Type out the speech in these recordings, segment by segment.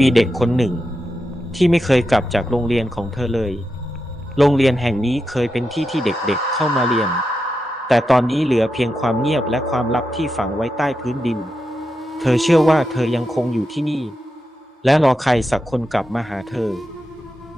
มีเด็กคนหนึ่ง ที่ไม่เคยกลับจากโรงเรียนของเธอเลย โรงเรียนแห่งนี้เคยเป็นที่ที่เด็กๆเข้ามาเรียน แต่ตอนนี้เหลือเพียงความเงียบและความลับที่ฝังไว้ใต้พื้นดิน เธอเชื่อว่าเธอยังคงอยู่ที่นี่ และรอใครสักคนกลับมาหาเธอ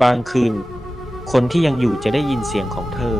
บางคืน คนที่ยังอยู่จะได้ยินเสียงของเธอ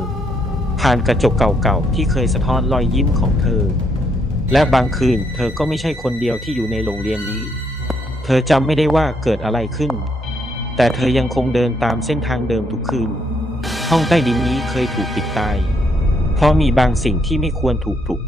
ผ่านกระจกเก่าๆที่เคยสะท้อนรอยยิ้มของเธอ และบางคืนเธอก็ไม่ใช่คนเดียวที่อยู่ในโรงเรียนนี้ เธอจำไม่ได้ว่าเกิดอะไรขึ้น แต่เธอยังคงเดินตามเส้นทางเดิมทุกคืน ห้องใต้ดินนี้เคยถูกปิดตาย เพราะมีบางสิ่งที่ไม่ควรถูกปลุก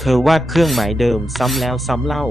เธอวาดเครื่องหมายเดิมซ้ำแล้วซ้ำเล่า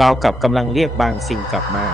ราวกับกำลังเรียกบางสิ่งกลับมา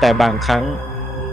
แต่บางครั้ง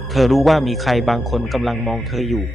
เธอรู้ว่ามีใครบางคนกำลังมองเธออยู่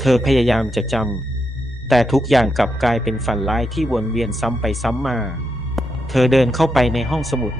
เธอพยายามจะจำแต่ทุกอย่างกลับกลายเป็นฝันร้ายที่วนเวียนซ้ำไปซ้ำมา เธอเดินเข้าไปในห้องสมุด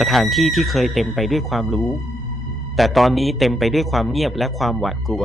สถานที่ที่เคยเต็มไปด้วยความรู้ แต่ตอนนี้เต็มไปด้วยความเงียบและความหวาดกลัว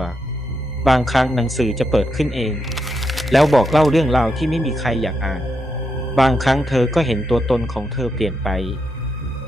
บางครั้งหนังสือจะเปิดขึ้นเอง แล้วบอกเล่าเรื่องราวที่ไม่มีใครอยากอ่าน บางครั้งเธอก็เห็นตัวตนของเธอเปลี่ยนไป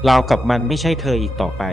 ราวกับมันไม่ใช่เธออีกต่อไป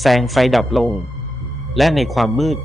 แสงไฟดับลง และในความมืด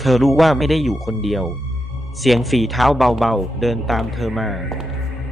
เธอรู้ว่าไม่ได้อยู่คนเดียว เสียงฝีเท้าเบาๆ เดินตามเธอมา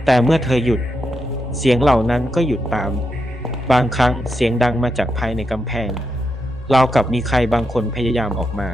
แต่เมื่อเธอหยุด เสียงเหล่านั้นก็หยุดตาม บางครั้งเสียงดังมาจากภายในกำแพงราวกับมีใครบางคนพยายามออกมา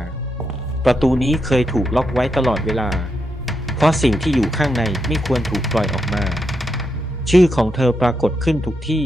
ประตูนี้เคยถูกล็อกไว้ตลอดเวลา เพราะสิ่งที่อยู่ข้างในไม่ควรถูกปล่อยออกมา ชื่อของเธอปรากฏขึ้นทุกที่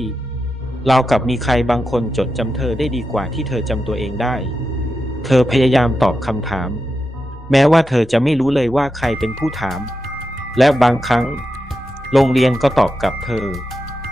ราวกับมีใครบางคนจดจำเธอได้ดีกว่าที่เธอจำตัวเองได้ เธอพยายามตอบคำถาม แม้ว่าเธอจะไม่รู้เลยว่าใครเป็นผู้ถาม และบางครั้ง โรงเรียนก็ตอบกลับเธอ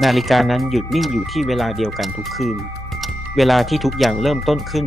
นาฬิกานั้นหยุดนิ่งอยู่ที่เวลาเดียวกันทุกคืน เวลาที่ทุกอย่างเริ่มต้นขึ้น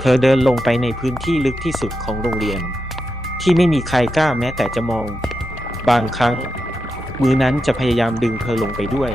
เธอเดินลงไปในพื้นที่ลึกที่สุดของโรงเรียน ที่ไม่มีใครกล้าแม้แต่จะมอง บางครั้ง มือนั้นจะพยายามดึงเธอลงไปด้วย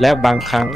และบางครั้ง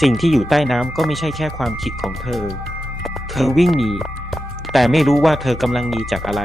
สิ่งที่อยู่ใต้น้ำก็ไม่ใช่แค่ความคิดของเธอ เธอวิ่งหนี แต่ไม่รู้ว่าเธอกำลังหนีจากอะไร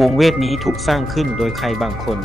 วงเวทนี้ถูกสร้างขึ้นโดยใครบางคน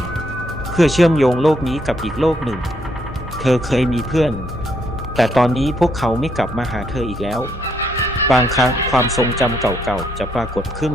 เพื่อเชื่อมโยงโลกนี้กับอีกโลกหนึ่ง เธอเคยมีเพื่อน แต่ตอนนี้พวกเขาไม่กลับมาหาเธออีกแล้ว บางครั้งความทรงจำเก่าๆจะปรากฏขึ้น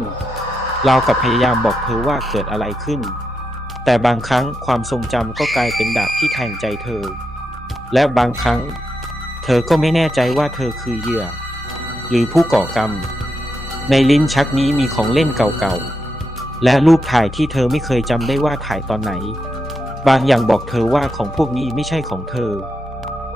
เรากับพยายามบอกเธอว่าเกิดอะไรขึ้น แต่บางครั้งความทรงจำก็กลายเป็นดาบที่แทงใจเธอ และบางครั้ง เธอก็ไม่แน่ใจว่าเธอคือเหยื่อ หรือผู้ก่อกรรม ในลิ้นชักนี้มีของเล่นเก่าๆและรูปถ่ายที่เธอไม่เคยจำได้ว่าถ่ายตอนไหน บางอย่างบอกเธอว่าของพวกนี้ไม่ใช่ของเธอ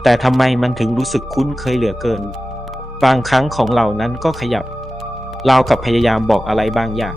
แต่ทำไมมันถึงรู้สึกคุ้นเคยเหลือเกิน บางครั้งของเหล่านั้นก็ขยับเรากับพยายามบอกอะไรบางอย่าง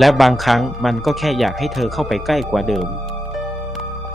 และบางครั้งมันก็แค่อยากให้เธอเข้าไปใกล้กว่าเดิม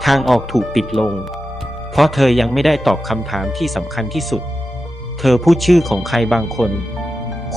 ทางออกถูกปิดลง เพราะเธอยังไม่ได้ตอบคำถามที่สำคัญที่สุด เธอพูดชื่อของใครบางคน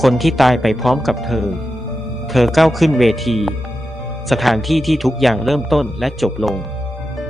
คนที่ตายไปพร้อมกับเธอ เธอก้าวขึ้นเวที สถานที่ที่ทุกอย่างเริ่มต้นและจบลง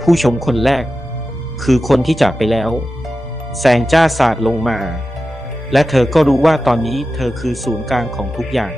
ผู้ชมคนแรก คือคนที่จากไปแล้ว แสงจ้าสาดลงมา และเธอก็รู้ว่าตอนนี้เธอคือศูนย์กลางของทุกอย่าง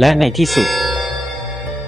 และในที่สุด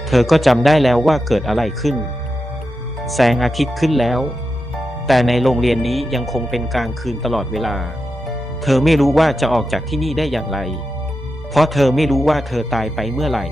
เธอก็จำได้แล้วว่าเกิดอะไรขึ้น แสงอาทิตย์ขึ้นแล้ว แต่ในโรงเรียนนี้ยังคงเป็นกลางคืนตลอดเวลา เธอไม่รู้ว่าจะออกจากที่นี่ได้อย่างไร เพราะเธอไม่รู้ว่าเธอตายไปเมื่อไหร่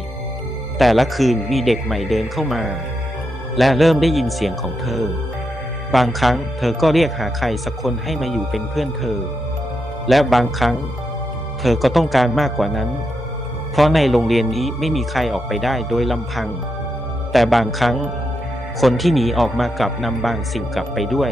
แต่ละคืนมีเด็กใหม่เดินเข้ามา และเริ่มได้ยินเสียงของเธอ บางครั้งเธอก็เรียกหาใครสักคนให้มาอยู่เป็นเพื่อนเธอ และบางครั้ง เธอก็ต้องการมากกว่านั้น เพราะในโรงเรียนนี้ไม่มีใครออกไปได้โดยลำพัง แต่บางครั้ง คนที่หนีออกมากลับนำบางสิ่งกลับไปด้วย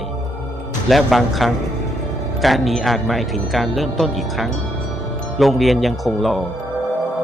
และบางครั้ง การหนีอาจหมายถึงการเริ่มต้นอีกครั้ง โรงเรียนยังคงรอ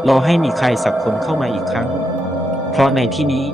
รอให้มีใครสักคนเข้ามาอีกครั้ง เพราะในที่นี้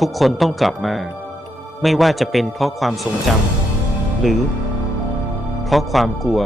ทุกคนต้องกลับมา ไม่ว่าจะเป็นเพราะความทรงจำหรือเพราะความกลัว